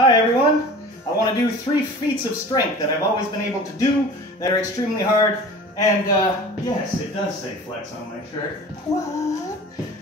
Hi everyone. I want to do three feats of strength that I've always been able to do that are extremely hard. And uh, yes, it does say flex on my shirt. What?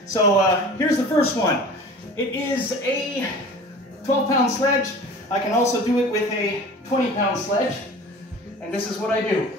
So uh, here's the first one. It is a 12 pound sledge. I can also do it with a 20 pound sledge. And this is what I do.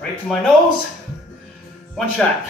Right to my nose, one shot.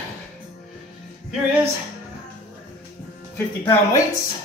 Here is 50 pound weights.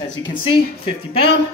As you can see, 50 pound.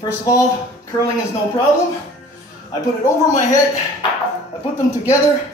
First of all, curling is no problem. I put it over my head, I put them together.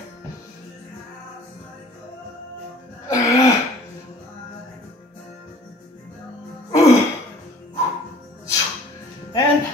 And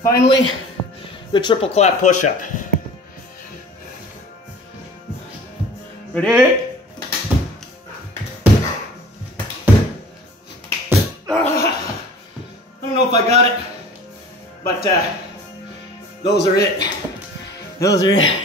finally, the triple clap push-up. Ready? I don't know if I got it, but uh, those are it. Those are it.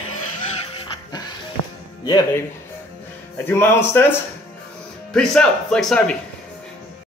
yeah, baby. I do my own stunts. Peace out, Flex Harvey.